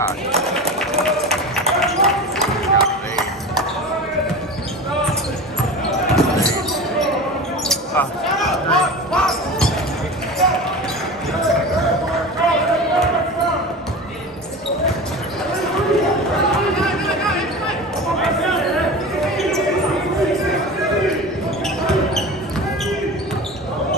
God.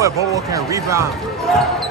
Way Bobo can rebound.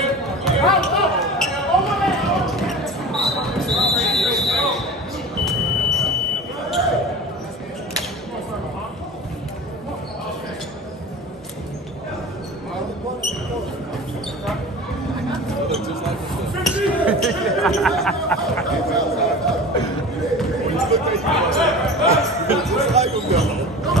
뼈.